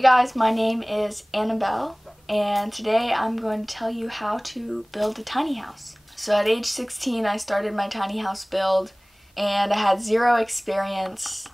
Hey guys, my name is Annabel and today I'm going to tell you how to build a tiny house. So at age 16 I started my tiny house build and I had zero experience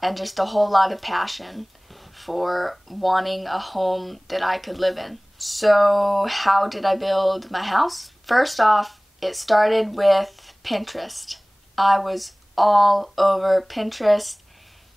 and just a whole lot of passion for wanting a home that I could live in. So how did I build my house? First off, it started with Pinterest. I was all over Pinterest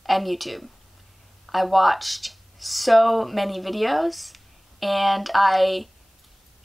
and YouTube. I watched so many videos and I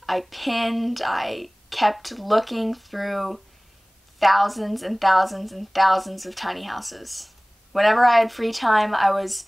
I pinned, I kept looking through thousands and thousands and thousands of tiny houses. Whenever I had free time, I was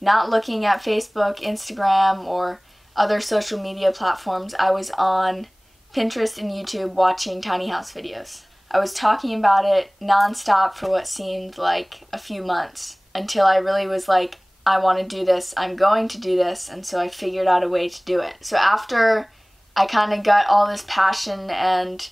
not looking at Facebook, Instagram, or other social media platforms. I was on Pinterest and YouTube watching tiny house videos. I was talking about it nonstop for what seemed like a few months until I really was like, I want to do this, I'm going to do this, and so I figured out a way to do it. So after I kind of got all this passion and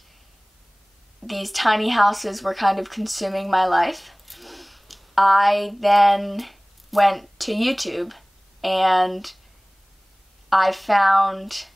these tiny houses were kind of consuming my life, I then went to YouTube and I found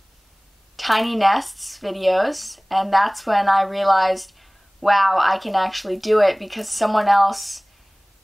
tiny nests videos and that's when I realized wow I can actually do it because someone else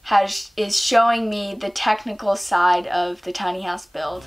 has is showing me the technical side of the tiny house build.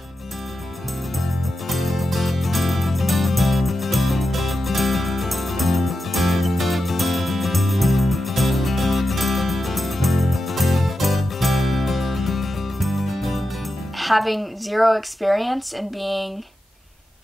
Having zero experience and being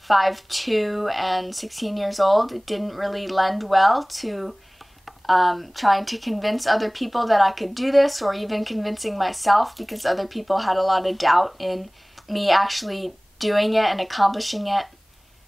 5'2 and 16 years old, it didn't really lend well to um, trying to convince other people that I could do this or even convincing myself because other people had a lot of doubt in me actually doing it and accomplishing it.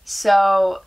So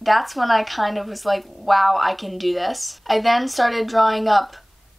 that's when I kind of was like, wow, I can do this. I then started drawing up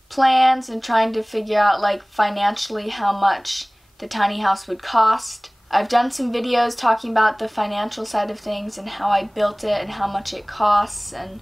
plans and trying to figure out like financially how much the tiny house would cost. I've done some videos talking about the financial side of things and how I built it and how much it costs and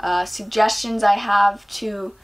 uh, suggestions I have to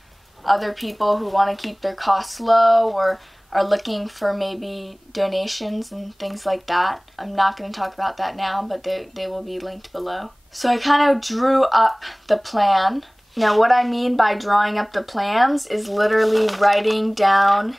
other people who want to keep their costs low or are looking for maybe donations and things like that. I'm not going to talk about that now, but they, they will be linked below. So I kind of drew up the plan. Now what I mean by drawing up the plans is literally writing down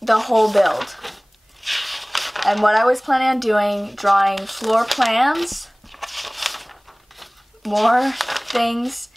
the whole build. And what I was planning on doing, drawing floor plans, more things.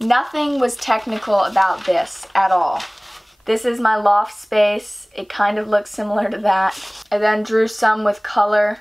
Nothing was technical about this at all. This is my loft space. It kind of looks similar to that. I then drew some with color.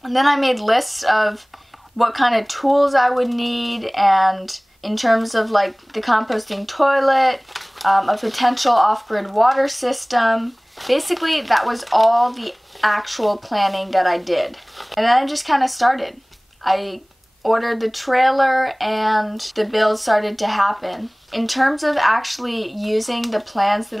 And then I made lists of what kind of tools I would need and in terms of like the composting toilet, um, a potential off-grid water system. Basically, that was all the actual planning that I did. And then I just kind of started. I ordered the trailer and the build started to happen. In terms of actually using the plans that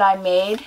I made,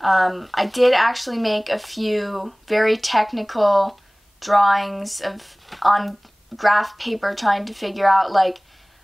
um, I did actually make a few very technical drawings of on graph paper trying to figure out like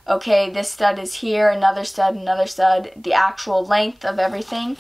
okay this stud is here another stud another stud the actual length of everything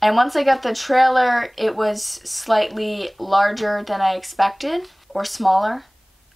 and once I got the trailer it was slightly larger than I expected or smaller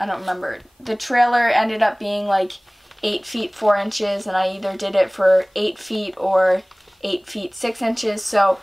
I don't remember. The trailer ended up being like 8 feet 4 inches and I either did it for 8 feet or 8 feet 6 inches so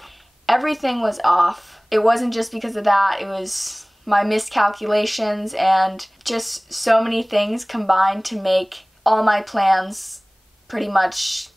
everything was off. It wasn't just because of that, it was my miscalculations and just so many things combined to make all my plans pretty much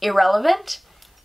irrelevant.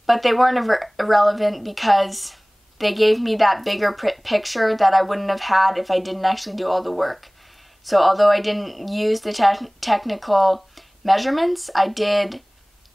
But they weren't ir irrelevant because they gave me that bigger picture that I wouldn't have had if I didn't actually do all the work. So although I didn't use the te technical measurements, I did,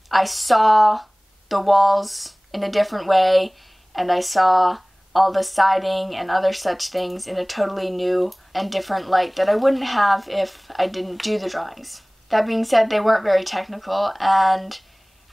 I saw the walls in a different way and I saw all the siding and other such things in a totally new and different light that I wouldn't have if I didn't do the drawings. That being said, they weren't very technical and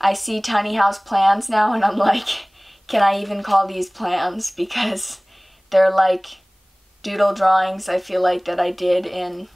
I see tiny house plans now and I'm like, can I even call these plans because they're like doodle drawings I feel like that I did in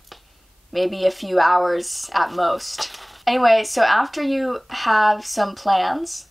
maybe a few hours at most. Anyway, so after you have some plans,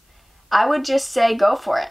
I would just say go for it.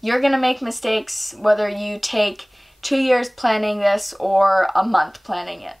You're going to make mistakes whether you take two years planning this or a month planning it.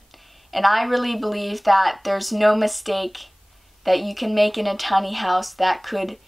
And I really believe that there's no mistake that you can make in a tiny house that could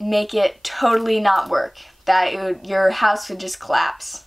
make it totally not work, that would, your house would just collapse.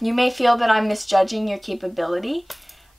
You may feel that I'm misjudging your capability,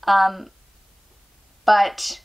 um, but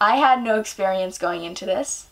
I had no experience going into this.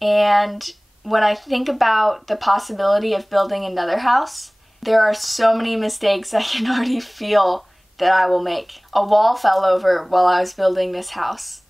And when I think about the possibility of building another house, there are so many mistakes I can already feel that I will make. A wall fell over while I was building this house.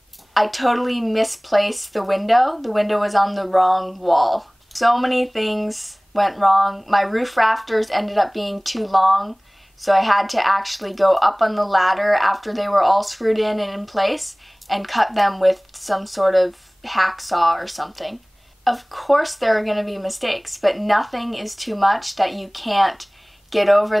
I totally misplaced the window. The window was on the wrong wall. So many things went wrong. My roof rafters ended up being too long, so I had to actually go up on the ladder after they were all screwed in and in place and cut them with some sort of hacksaw or something. Of course there are going to be mistakes, but nothing is too much that you can't get over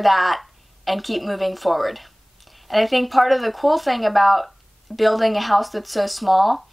that and keep moving forward. And I think part of the cool thing about building a house that's so small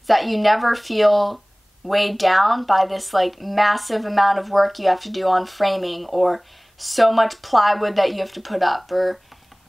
is that you never feel weighed down by this like massive amount of work you have to do on framing or so much plywood that you have to put up or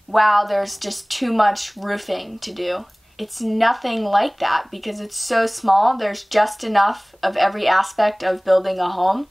wow there's just too much roofing to do. It's nothing like that because it's so small. There's just enough of every aspect of building a home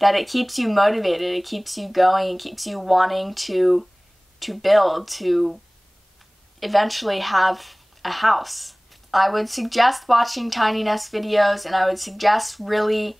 that it keeps you motivated. It keeps you going. It keeps you wanting to to build to eventually have a house I would suggest watching Tiny Nest videos and I would suggest really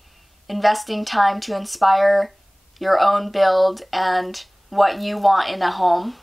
investing time to inspire your own build and what you want in a home.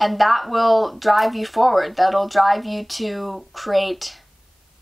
And that will drive you forward. That'll drive you to create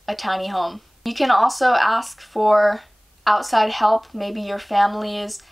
a tiny home. You can also ask for outside help. Maybe your family is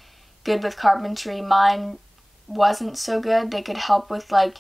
good with carpentry. Mine wasn't so good. They could help with like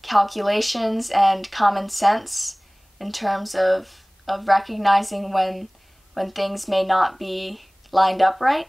calculations and common sense in terms of of recognizing when when things may not be lined up right,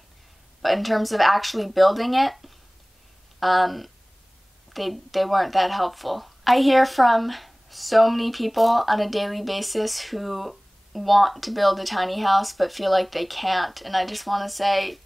but in terms of actually building it, um, they they weren't that helpful. I hear from so many people on a daily basis who want to build a tiny house but feel like they can't, and I just want to say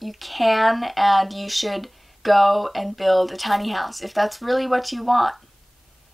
you can and you should go and build a tiny house if that's really what you want.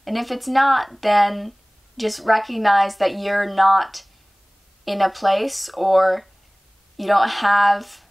And if it's not, then just recognize that you're not in a place or you don't have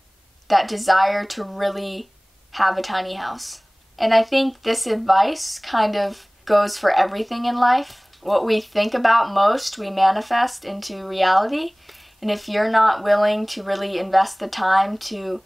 that desire to really have a tiny house. And I think this advice kind of goes for everything in life. What we think about most, we manifest into reality. And if you're not willing to really invest the time to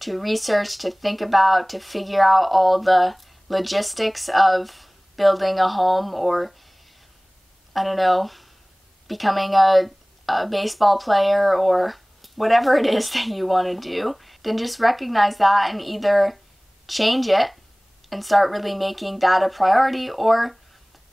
to research, to think about, to figure out all the logistics of building a home or I don't know, becoming a, a baseball player or whatever it is that you want to do, then just recognize that and either change it and start really making that a priority or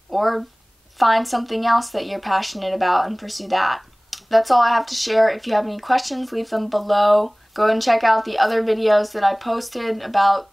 or find something else that you're passionate about and pursue that. That's all I have to share. If you have any questions, leave them below. Go and check out the other videos that I posted about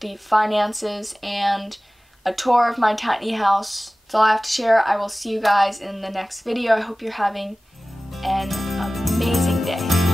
the finances and a tour of my tiny house that's all I have to share. I will see you guys in the next video. I hope you're having an amazing day.